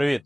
Привіт!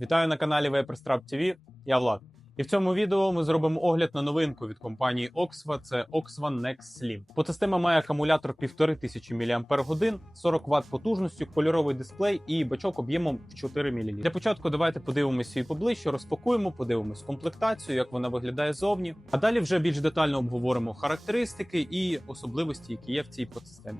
Вітаю на каналі Vaporstrap TV. Я Влад. І в цьому відео ми зробимо огляд на новинку від компанії Oxva. Це Oxva Next Slim. Подсистема має акумулятор 1500 мАч, 40 Вт потужністю, кольоровий дисплей і бачок об'ємом в 4 мл. Для початку давайте подивимося її поближче, розпакуємо, подивимось комплектацію, як вона виглядає зовні. А далі вже більш детально обговоримо характеристики і особливості, які є в цій подсистемі.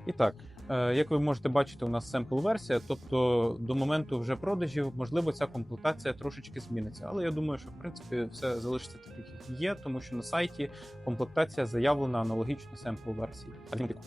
І так, Е, Як ви можете бачити, у нас семпл версія, тобто до моменту вже продажів, можливо, ця комплектація трошечки зміниться. Але я думаю, що в принципі все залишиться так, як є, тому що на сайті комплектація заявлена аналогічно семпл версії. Як.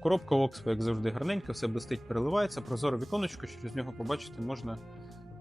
Коробка Oxford, як завжди, гарненька, все блистить, переливається, прозоре віконечко, через нього побачити можна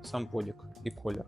сам подік і колір.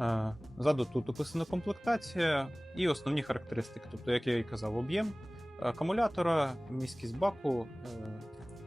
Е, Ззаду тут описана комплектація і основні характеристики. Тобто, як я і казав, об'єм акумулятора, міськість баку е,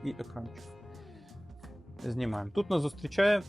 і екранчик. Знімаємо. Тут нас зустрічає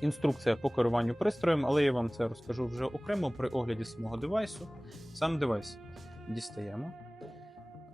інструкція по керуванню пристроєм, але я вам це розкажу вже окремо при огляді самого девайсу. Сам девайс дістаємо.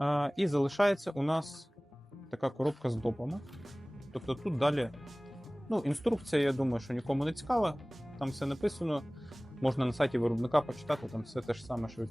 Е, І залишається у нас така коробка з допами. Тобто тут далі ну, інструкція, я думаю, що нікому не цікава там все написано. Можна на сайті виробника почитати, там все те ж саме, що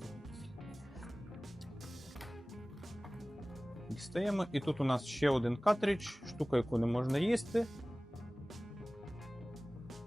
Дістаємо. І тут у нас ще один картридж, штука, яку не можна їсти.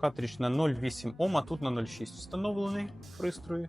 Картридж на 0,8 Ом, а тут на 0,6 встановлений в пристрої.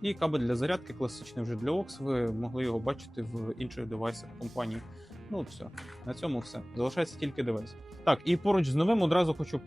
І кабель для зарядки класичний вже для OX. Ви могли його бачити в інших девайсах компанії. Ну, все. На цьому все. Залишається тільки девайс. Так, і поруч з новим одразу хочу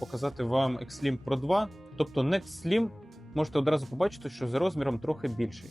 показати вам Xslim Pro 2. Тобто Next Slim можете одразу побачити, що за розміром трохи більший.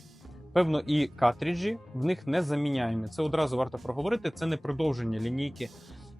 Певно, і картриджі в них не заміняємо. Це одразу варто проговорити. Це не продовження лінійки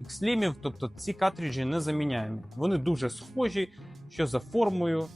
Xslim, тобто ці картриджі не заміняємо. Вони дуже схожі, що за формою,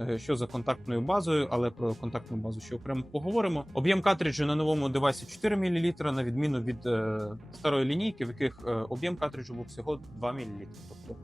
е, що за контактною базою, але про контактну базу ще окремо поговоримо. Об'єм картриджу на новому девайсі 4 мл, на відміну від е, старої лінійки, в яких е, об'єм картриджу був всього 2 мл. Тобто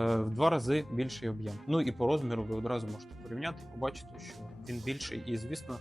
е, в два рази більший об'єм. Ну і по розміру ви одразу можете порівняти і побачити, що він більший, і звісно,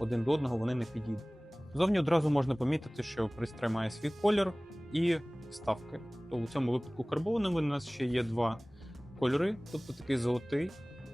один до одного вони не підійдуть. Зовні одразу можна помітити, що пристрій має свій колір і вставки. То у цьому випадку карбоновий у нас ще є два кольори, тобто такий золотий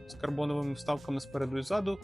з карбоновими вставками спереду і ззаду,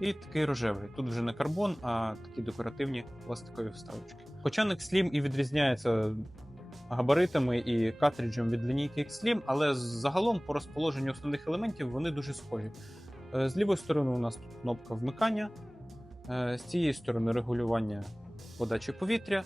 і такий рожевий. Тут вже не карбон, а такі декоративні пластикові вставочки. Хоча Slim і відрізняється габаритами і картриджем від лінійки X-Slim, але загалом по розположенню основних елементів вони дуже схожі. Е, З лівої сторони у нас тут кнопка вмикання, з цієї сторони регулювання подачі повітря,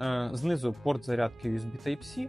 е, знизу порт зарядки USB Type-C,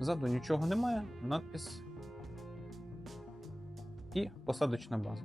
ззаду нічого немає, надпис. І посадочна база.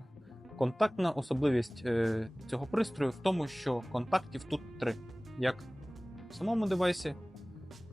Контактна особливість е, цього пристрою в тому, що контактів тут три, як в самому девайсі,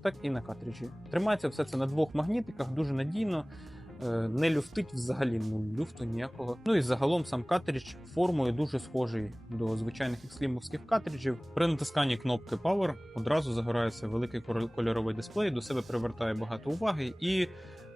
так і на картриджі. Тримається все це на двох магнітиках, дуже надійно, е, не люфтить взагалі, ну люфту ніякого. Ну і загалом сам картридж формою дуже схожий до звичайних екстрімовських картриджів. При натисканні кнопки Power одразу загорається великий кольоровий дисплей, до себе привертає багато уваги. І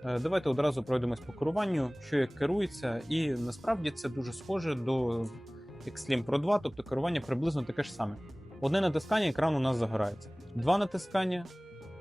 е, давайте одразу пройдемось по керуванню, що як керується, і насправді це дуже схоже до Xslim Pro 2, тобто керування приблизно таке ж саме. Одне натискання екран у нас загорається. Два натискання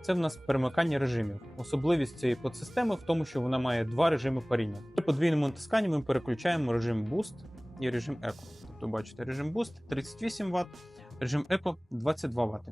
це в нас перемикання режимів. Особливість цієї подсистеми в тому, що вона має два режими паріння. При подвійному натисканні ми переключаємо режим Boost і режим Eco. Тобто, бачите, режим Boost 38 Вт, режим Eco 22 Вт.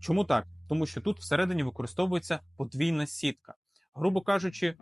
Чому так? Тому що тут всередині використовується подвійна сітка. Грубо кажучи,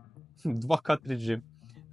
два картриджі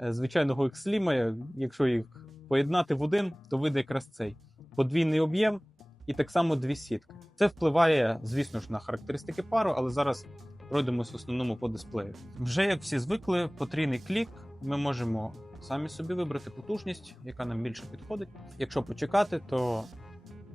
е, звичайного Xslim, якщо їх поєднати в один, то вийде якраз цей подвійний об'єм і так само дві сітки. Це впливає, звісно ж, на характеристики пару, але зараз пройдемось в основному по дисплею. Вже як всі звикли, потрійний клік. Ми можемо самі собі вибрати потужність, яка нам більше підходить. Якщо почекати, то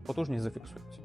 потужність зафіксується.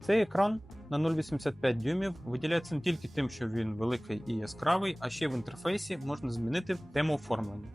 Цей екран на 0,85 дюймів виділяється не тільки тим, що він великий і яскравий, а ще в інтерфейсі можна змінити тему оформлення.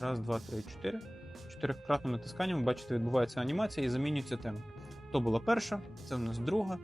Раз, два, три, чотири. Чотирикратним натисканням, бачите, відбувається анімація і замінюється тема. То була перша, це в нас друга,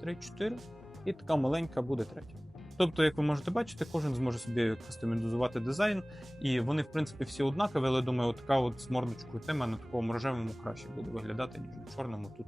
три, чотири. І така маленька буде третя. Тобто, як ви можете бачити, кожен зможе собі кастомізувати дизайн, і вони, в принципі, всі однакові, але думаю, така от з мордочкою тема на такому рожевому краще буде виглядати, ніж на чорному. Тут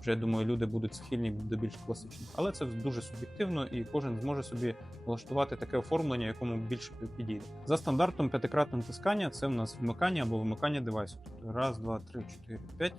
вже я думаю, люди будуть схильні до більш класичних. Але це дуже суб'єктивно, і кожен зможе собі влаштувати таке оформлення, якому більше підійде. За стандартом п'ятикратне натискання це в нас вмикання або вимикання девайсу. Тобто раз, два, три, чотири, п'ять.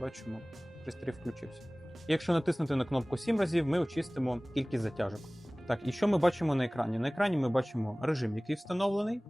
Бачимо, пристрій включився. Якщо натиснути на кнопку 7 разів, ми очистимо кількість затяжок. Так, і що ми бачимо на екрані? На екрані ми бачимо режим, який встановлений,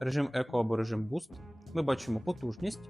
режим еко або режим Boost. Ми бачимо потужність,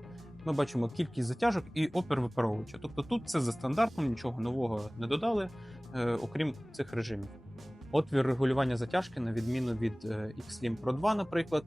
ми бачимо кількість затяжок і опір випаровувача. Тобто тут це за стандартом, нічого нового не додали, е, окрім цих режимів. Отвір регулювання затяжки, на відміну від е, Xlim Pro 2, наприклад.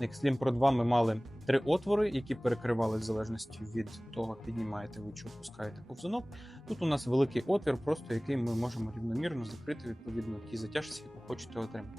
На Xlim Pro 2 ми мали три отвори, які перекривали в залежності від того, піднімаєте ви чи опускаєте повзунок. Тут у нас великий отвір, просто який ми можемо рівномірно закрити відповідно тій затяжці, яку хочете отримати.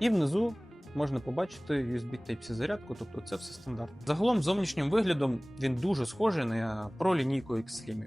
І внизу можна побачити USB Type-C зарядку, тобто це все стандартно. Загалом, зовнішнім виглядом він дуже схожий на Pro лінійку Xlim.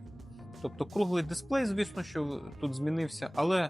Тобто круглий дисплей, звісно, що тут змінився, але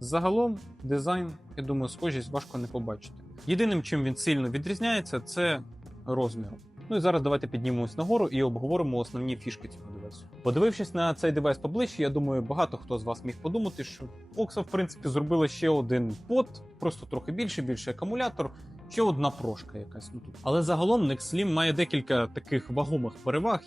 загалом дизайн, я думаю, схожість важко не побачити. Єдиним, чим він сильно відрізняється, це розмір. Ну і зараз давайте піднімемось нагору і обговоримо основні фішки цього девайсу. Подивившись на цей девайс поближче, я думаю, багато хто з вас міг подумати, що Окса, в принципі, зробила ще один под, просто трохи більше, більший акумулятор, ще одна прошка якась. Ну тут. Але загалом Nextlim має декілька таких вагомих переваг,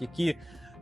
які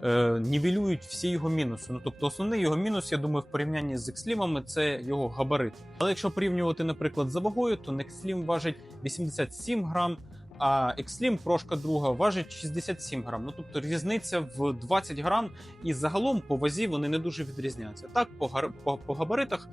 е, нівелюють всі його мінуси. Ну тобто, основний його мінус, я думаю, в порівнянні з Xlim це його габарит. Але якщо порівнювати, наприклад, за вагою, то Nextlim важить 87 грам. А Xlim прошка друга важить 67 грам. Ну тобто різниця в 20 грам, і загалом по вазі вони не дуже відрізняються. Так, по гар... по, по габаритах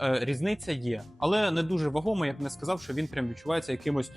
е, різниця є, але не дуже вагома. Я б не сказав, що він прям відчувається якимось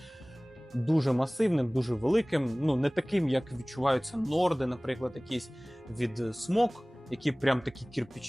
дуже масивним, дуже великим. Ну не таким, як відчуваються норди, наприклад, якісь від Smok, які прям такі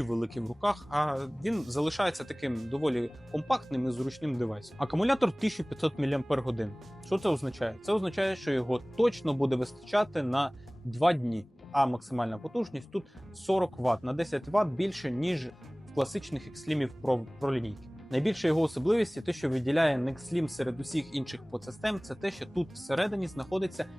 великі в руках. А він залишається таким доволі компактним і зручним девайсом. Акумулятор 1500 мАч. Що це означає? Це означає, що його точно буде вистачати на 2 дні. А максимальна потужність тут 40 Вт на 10 Вт більше ніж в класичних Xlim Pro, Pro лінійки. Найбільша його особливість і те, що виділяє Nextlim серед усіх інших подсистем, це те, що тут всередині знаходиться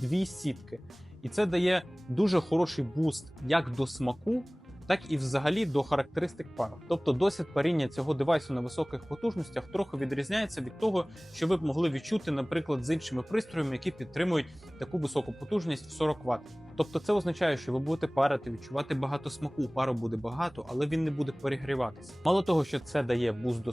дві сітки, і це дає дуже хороший буст як до смаку, так і взагалі до характеристик пара. Тобто досвід паріння цього девайсу на високих потужностях трохи відрізняється від того, що ви б могли відчути, наприклад, з іншими пристроями, які підтримують таку високу потужність в 40 Вт. Тобто це означає, що ви будете парити, відчувати багато смаку, пару буде багато, але він не буде перегріватися. Мало того, що це дає буст до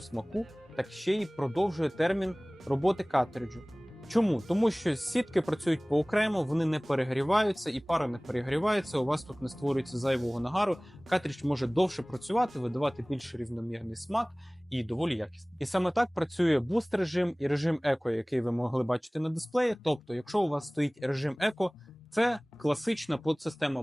смаку, так ще й продовжує термін роботи картриджу. Чому? Тому що сітки працюють поокремо, вони не перегріваються, і пара не перегрівається. У вас тут не створюється зайвого нагару. Картридж може довше працювати, видавати більш рівномірний смак і доволі якісний. І саме так працює буст режим і режим еко, який ви могли бачити на дисплеї. Тобто, якщо у вас стоїть режим еко, це класична подсистема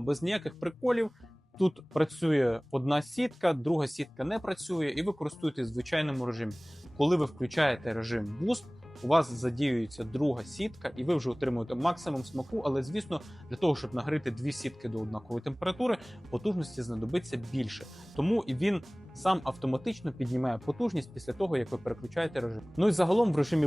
без ніяких приколів. Тут працює одна сітка, друга сітка не працює, і ви користуєтесь в звичайному режимі. Коли ви включаєте режим Boost, у вас задіюється друга сітка, і ви вже отримуєте максимум смаку. Але звісно, для того, щоб нагрити дві сітки до однакової температури, потужності знадобиться більше. Тому і він сам автоматично піднімає потужність після того, як ви переключаєте режим. Ну і загалом в режимі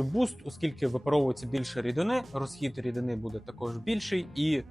Boost, оскільки випаровується більше рідини, розхід рідини буде також більший і.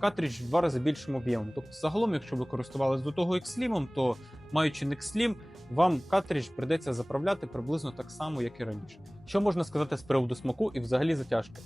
Картридж в два рази більшим об'ємом. Тобто, загалом, якщо ви користувалися до того Xlim, то маючи Nextlim, вам картридж придеться заправляти приблизно так само, як і раніше. Що можна сказати з приводу смаку і взагалі затяжки?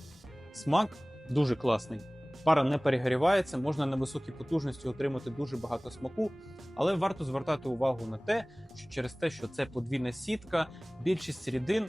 Смак дуже класний. Пара не перегрівається, можна на високій потужності отримати дуже багато смаку, але варто звертати увагу на те, що через те, що це подвійна сітка, більшість рідин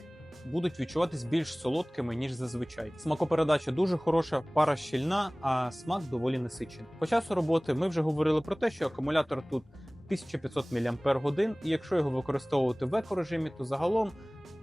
будуть відчуватись більш солодкими, ніж зазвичай. Смакопередача дуже хороша, пара щільна, а смак доволі насичений. По часу роботи ми вже говорили про те, що акумулятор тут 1500 мАч, і якщо його використовувати в екорежимі, то загалом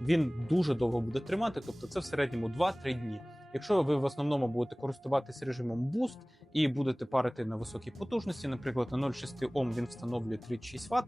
він дуже довго буде тримати, тобто це в середньому 2-3 дні. Якщо ви в основному будете користуватися режимом Boost і будете парити на високій потужності, наприклад, на 0,6 Ом він встановлює 36 Вт,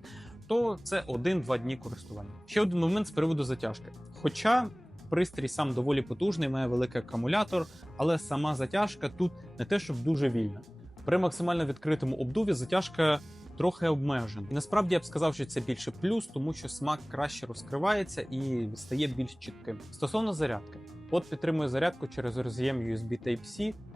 то це 1-2 дні користування. Ще один момент з приводу затяжки. Хоча пристрій сам доволі потужний, має великий акумулятор, але сама затяжка тут не те, щоб дуже вільна. При максимально відкритому обдуві затяжка трохи обмежений. І насправді я б сказав, що це більше плюс, тому що смак краще розкривається і стає більш чітким. Стосовно зарядки, от підтримує зарядку через роз'єм USB Type-C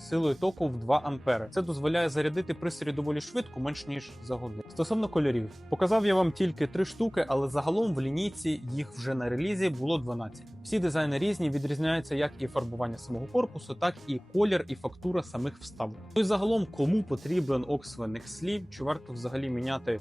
силою току в 2 ампери. Це дозволяє зарядити пристрій доволі швидко, менш ніж за годину. Стосовно кольорів, показав я вам тільки три штуки, але загалом в лінійці їх вже на релізі було 12. Всі дизайни різні, відрізняються як і фарбування самого корпусу, так і колір і фактура самих вставок. Ну і загалом, кому потрібен оксвених слів, чи варто взагалі міняти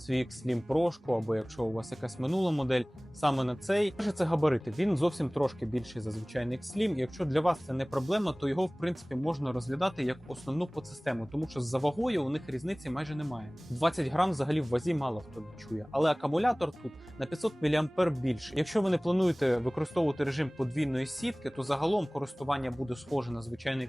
свій Slim прошку, або якщо у вас якась минула модель, саме на цей. Перше, це габарити. Він зовсім трошки більший за звичайний Slim. Якщо для вас це не проблема, то його в принципі можна розглядати як основну подсистему, тому що за вагою у них різниці майже немає. 20 грам взагалі в вазі мало хто відчує, але акумулятор тут на 500 мАh більше. Якщо ви не плануєте використовувати режим подвійної сітки, то загалом користування буде схоже на звичайний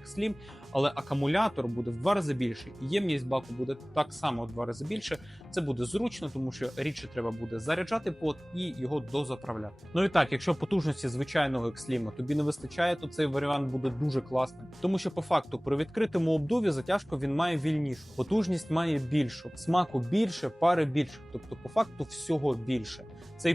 Slim, але акумулятор буде в два рази більший, і ємність баку буде так само в два рази більше. Це буде зручно, тому що рідше треба буде заряджати под і його дозаправляти. Ну і так, якщо потужності звичайного ексліма тобі не вистачає, то цей варіант буде дуже класним, тому що по факту при відкритому обдуві затяжку він має вільнішу, потужність має більшу, смаку більше, пари більше, тобто по факту всього більше. Цей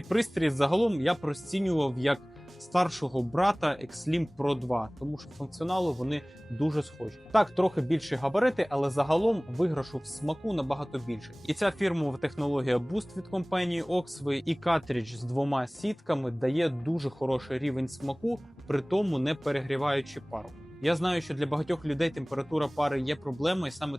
пристрій загалом я розцінював як старшого брата Xlim Pro 2, тому що функціоналу вони дуже схожі. Так, трохи більші габарити, але загалом виграшу в смаку набагато більше. І ця фірмова технологія Boost від компанії Oxway і картридж з двома сітками дає дуже хороший рівень смаку, при тому не перегріваючи пару. Я знаю, що для багатьох людей температура пари є проблемою, і саме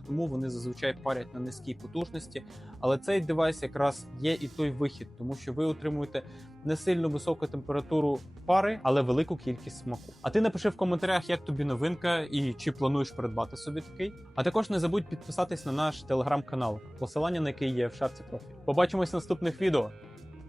тому вони зазвичай парять на низькій потужності. Але цей девайс якраз є і той вихід, тому що ви отримуєте не сильно високу температуру пари, але велику кількість смаку. А ти напиши в коментарях, як тобі новинка і чи плануєш придбати собі такий. А також не забудь підписатись на наш телеграм-канал, посилання на який є в шапці профілю. Побачимось в наступних відео.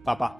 Па-па!